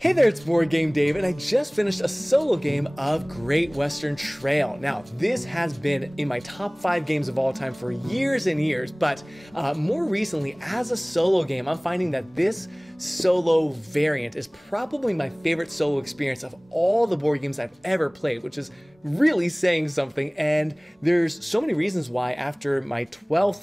Hey there, it's Board Game Dave, and I just finished a solo game of Great Western Trail. Now, this has been in my top five games of all time for years and years, but uh, more recently, as a solo game, I'm finding that this solo variant is probably my favorite solo experience of all the board games I've ever played, which is really saying something. And there's so many reasons why after my 12th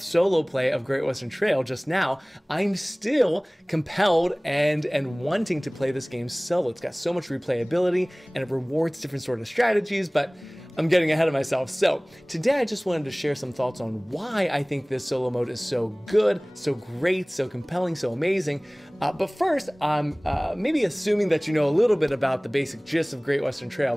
solo play of Great Western Trail just now, I'm still compelled and and wanting to play this game solo. It's got so much replayability and it rewards different sort of strategies, but I'm getting ahead of myself. So today I just wanted to share some thoughts on why I think this solo mode is so good, so great, so compelling, so amazing. Uh, but first, I'm uh, maybe assuming that you know a little bit about the basic gist of Great Western Trail,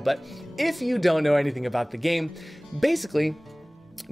but if you don't know anything about the game, basically,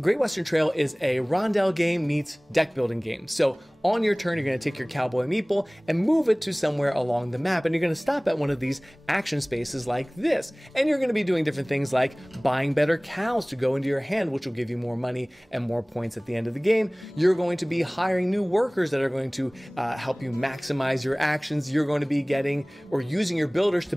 Great Western Trail is a rondel game meets deck building game. So on your turn, you're going to take your cowboy meeple and move it to somewhere along the map. And you're going to stop at one of these action spaces like this. And you're going to be doing different things like buying better cows to go into your hand, which will give you more money and more points at the end of the game. You're going to be hiring new workers that are going to uh, help you maximize your actions. You're going to be getting or using your builders to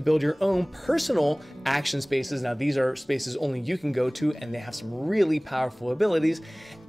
build your own personal action spaces. Now, these are spaces only you can go to, and they have some really powerful abilities.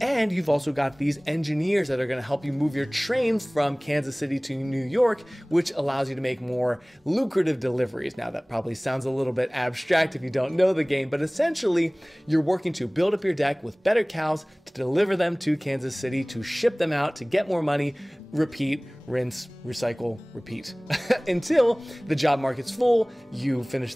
And you've also got these engineers that are going to help you move your your train from Kansas City to New York, which allows you to make more lucrative deliveries. Now, that probably sounds a little bit abstract if you don't know the game, but essentially, you're working to build up your deck with better cows to deliver them to Kansas City, to ship them out, to get more money, repeat, rinse, recycle, repeat. Until the job market's full, you finish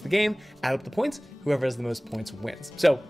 the game, add up the points, whoever has the most points wins. So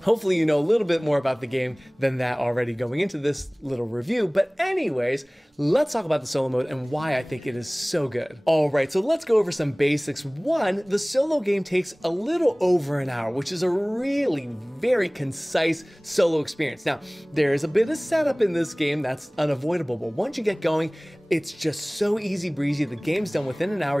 Hopefully you know a little bit more about the game than that already going into this little review, but anyways, let's talk about the solo mode and why I think it is so good. All right, so let's go over some basics. One, the solo game takes a little over an hour, which is a really very concise solo experience. Now, there's a bit of setup in this game that's unavoidable, but once you get going, it's just so easy breezy. The game's done within an hour,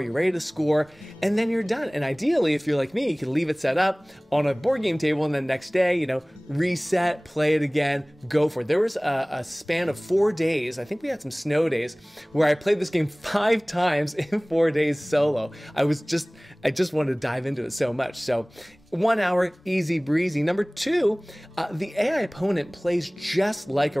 you're ready to score, and then you're done. And ideally, if you're like me, you can leave it set up on a board game table and then next day, you know, reset, play it again, go for it. There was a, a span of four days, I think we had some snow days, where I played this game five times in four days solo. I was just, I just wanted to dive into it so much. So one hour, easy breezy. Number two, uh, the AI opponent plays just like a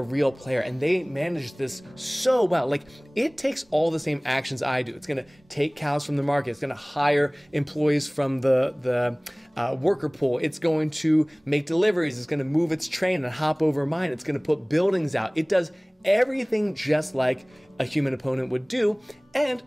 real player, and they manage this so well. Like, it takes all the same actions I do. It's gonna take cows from the market, it's gonna hire employees from the, the uh, worker pool, it's going to make deliveries, it's gonna move its train and hop over mine, it's gonna put buildings out. It does everything just like a human opponent would do, and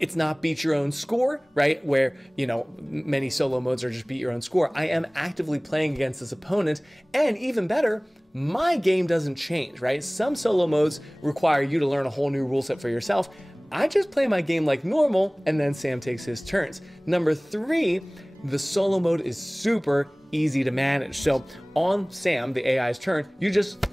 it's not beat your own score, right? Where, you know, many solo modes are just beat your own score. I am actively playing against this opponent, and even better, my game doesn't change, right? Some solo modes require you to learn a whole new rule set for yourself. I just play my game like normal, and then Sam takes his turns. Number three, the solo mode is super easy to manage. So on Sam, the AI's turn, you just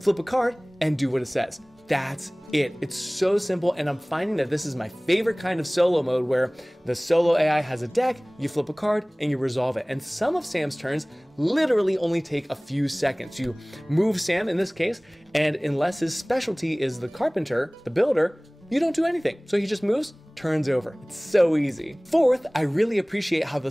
flip a card and do what it says. That's it. It's so simple, and I'm finding that this is my favorite kind of solo mode where the solo AI has a deck, you flip a card, and you resolve it. And some of Sam's turns literally only take a few seconds. You move Sam in this case, and unless his specialty is the carpenter, the builder, you don't do anything. So he just moves, turns over. It's so easy. Fourth, I really appreciate how the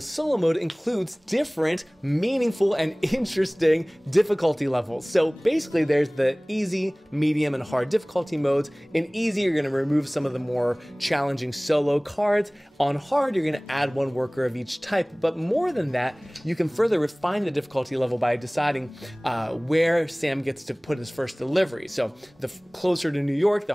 solo mode includes different, meaningful, and interesting difficulty levels. So basically there's the easy, medium, and hard difficulty modes. In easy, you're gonna remove some of the more challenging solo cards. On hard, you're gonna add one worker of each type, but more than that, you can further refine the difficulty level by deciding uh, where Sam gets to put his first delivery. So the closer to New York, the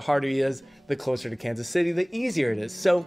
harder he is, the closer to Kansas City, the easier it is. So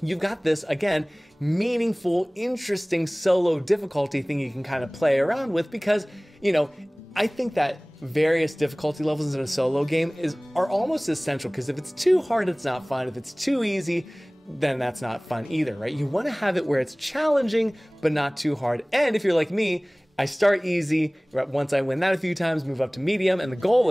you've got this, again, meaningful, interesting solo difficulty thing you can kind of play around with because, you know, I think that various difficulty levels in a solo game is are almost essential because if it's too hard, it's not fun. If it's too easy, then that's not fun either, right? You want to have it where it's challenging, but not too hard. And if you're like me, I start easy. Once I win that a few times, move up to medium, and the goal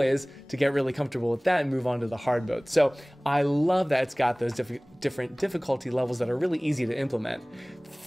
is to get really comfortable with that and move on to the hard mode. So I love that it's got those diff different difficulty levels that are really easy to implement.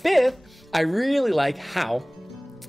Fifth, I really like how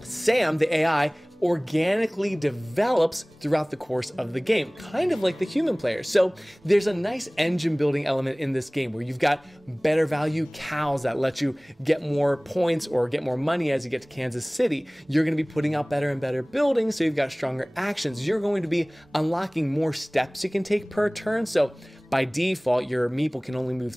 Sam, the AI, organically develops throughout the course of the game, kind of like the human player. So there's a nice engine building element in this game where you've got better value cows that let you get more points or get more money as you get to Kansas City. You're going to be putting out better and better buildings, so you've got stronger actions. You're going to be unlocking more steps you can take per turn. So by default, your meeple can only move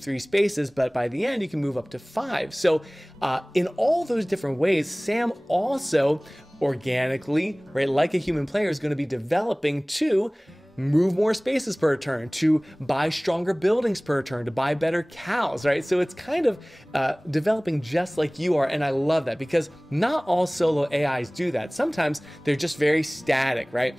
three spaces, but by the end, you can move up to five. So uh, in all those different ways, Sam also organically, right, like a human player, is going to be developing to move more spaces per turn, to buy stronger buildings per turn, to buy better cows, right? So it's kind of uh, developing just like you are. And I love that because not all solo AIs do that. Sometimes they're just very static, right?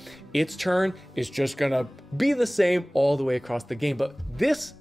Its turn is just gonna be the same all the way across the game. But this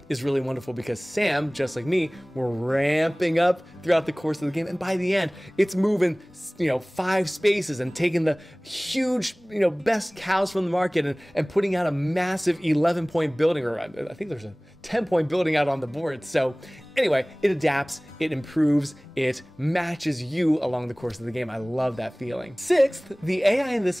is really wonderful because Sam, just like me, we're ramping up throughout the course of the game. And by the end, it's moving, you know, five spaces and taking the huge, you know, best cows from the market and, and putting out a massive 11 point building, or uh, I think there's a 10 point building out on the board. So anyway, it adapts, it improves, it matches you along the course of the game. I love that feeling. Sixth, the AI in this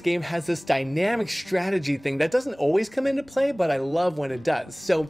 game has this dynamic strategy thing that doesn't always come into play, but I love when it does. So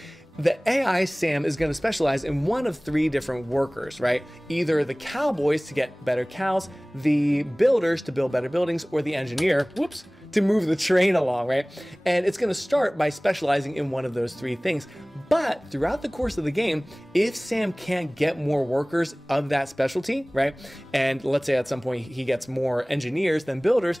the AI Sam is going to specialize in one of three different workers, right? Either the cowboys to get better cows, the builders to build better buildings, or the engineer, whoops, to move the train along, right? And it's gonna start by specializing in one of those three things. But throughout the course of the game, if Sam can't get more workers of that specialty, right? And let's say at some point he gets more engineers than builders,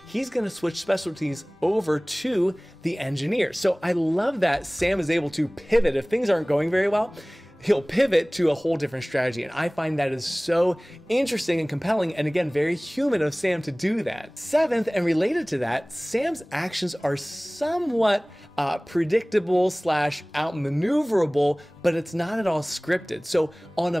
he's gonna switch specialties over to the engineer. So I love that Sam is able to pivot if things aren't going very well he'll pivot to a whole different strategy. And I find that is so interesting and compelling, and again, very human of Sam to do that. Seventh, and related to that, Sam's actions are somewhat uh, predictable slash outmaneuverable, but it's not at all scripted. So on a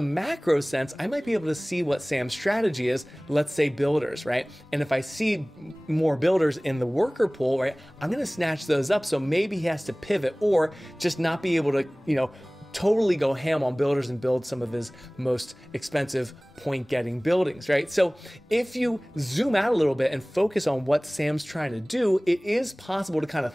macro sense, I might be able to see what Sam's strategy is, let's say builders, right? And if I see more builders in the worker pool, right, I'm gonna snatch those up. So maybe he has to pivot or just not be able to, you know, totally go ham on builders and build some of his most expensive point getting buildings, right? So if you zoom out a little bit and focus on what Sam's trying to do, it is possible to kind of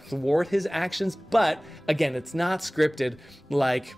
thwart his actions, but again, it's not scripted like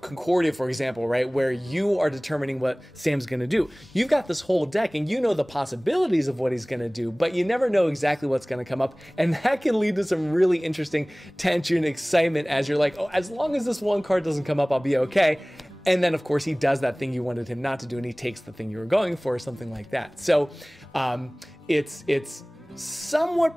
Concordia, for example, right, where you are determining what Sam's going to do. You've got this whole deck and you know the possibilities of what he's going to do, but you never know exactly what's going to come up. And that can lead to some really interesting tension, and excitement as you're like, oh, as long as this one card doesn't come up, I'll be okay. And then, of course, he does that thing you wanted him not to do, and he takes the thing you were going for, or something like that. So um, it's it's somewhat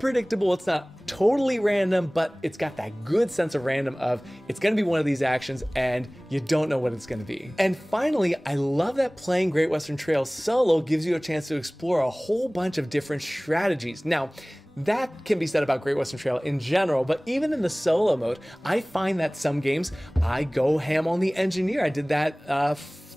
predictable. It's not totally random, but it's got that good sense of random of it's going to be one of these actions and you don't know what it's going to be. And finally, I love that playing Great Western Trail solo gives you a chance to explore a whole bunch of different strategies. Now, that can be said about Great Western Trail in general, but even in the solo mode, I find that some games I go ham on the engineer. I did that uh,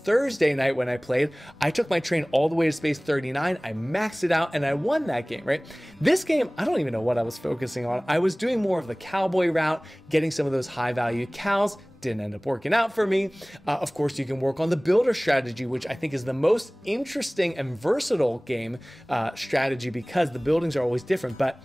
Thursday night when I played, I took my train all the way to space 39, I maxed it out, and I won that game, right? This game, I don't even know what I was focusing on. I was doing more of the cowboy route, getting some of those high value cows, didn't end up working out for me. Uh, of course, you can work on the builder strategy, which I think is the most interesting and versatile game uh, strategy because the buildings are always different. But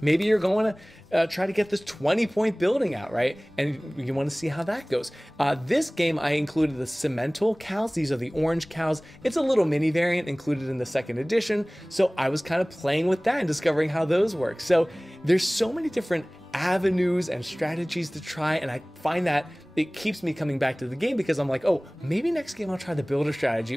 maybe you're going to uh, try to get this 20 point building out, right? And you want to see how that goes. Uh, this game, I included the Simmental cows. These are the orange cows. It's a little mini variant included in the second edition. So I was kind of playing with that and discovering how those work. So there's so many different avenues and strategies to try. And I find that it keeps me coming back to the game because I'm like, oh, maybe next game I'll try the builder strategy,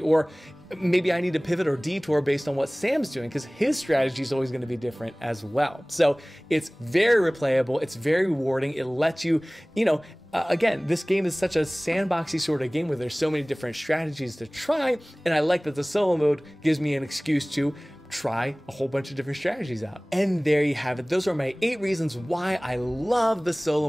or maybe I need to pivot or detour based on what Sam's doing because his strategy is always going to be different as well. So it's very replayable, it's very rewarding. It lets you, you know, uh, again, this game is such a sandboxy sort of game where there's so many different strategies to try, and I like that the solo mode gives me an excuse to try a whole bunch of different strategies out. And there you have it. Those are my eight reasons why I love the solo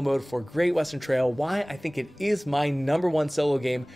mode for Great Western Trail, why I think it is my number one solo game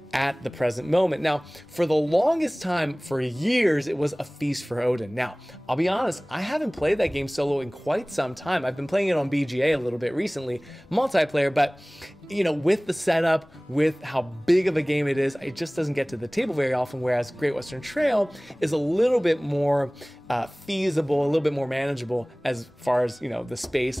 at the present moment. Now, for the longest time, for years, it was a feast for Odin. Now, I'll be honest, I haven't played that game solo in quite some time. I've been playing it on BGA a little bit recently, multiplayer, but you know, with the setup, with how big of a game it is, it just doesn't get to the table very often. Whereas Great Western Trail is a little bit more uh, feasible, a little bit more manageable as far as you know the space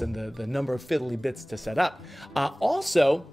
and the the number of fiddly bits to set up. Uh, also,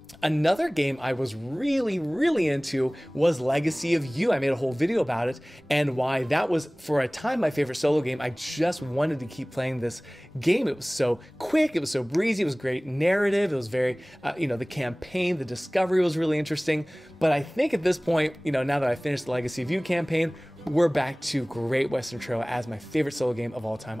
Another game I was really, really into was Legacy of Yu. I made a whole video about it and why that was, for a time, my favorite solo game. I just wanted to keep playing this game. It was so quick, it was so breezy, it was great narrative, it was very, uh, you know, the campaign, the discovery was really interesting. But I think at this point, you know, now that I finished the Legacy of Yu campaign, we're back to Great Western Trail as my favorite solo game of all time.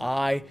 I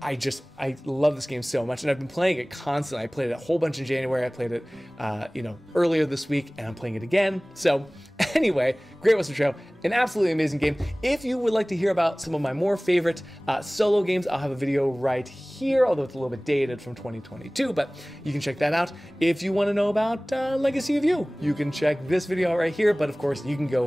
I just I love this game so much, and I've been playing it constantly. I played it a whole bunch in January. I played it, uh, you know, earlier this week, and I'm playing it again. So, anyway, Great Western Trail, an absolutely amazing game. If you would like to hear about some of my more favorite uh, solo games, I'll have a video right here, although it's a little bit dated from 2022, but you can check that out. If you want to know about uh, Legacy of Yu, you can check this video right here. But of course, you can go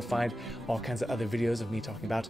find all kinds of other videos of me talking about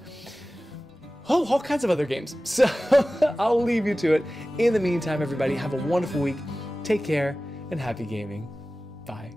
oh, all kinds of other games. So I'll leave you to it. In the meantime, everybody, have a wonderful week. Take care and happy gaming. Bye.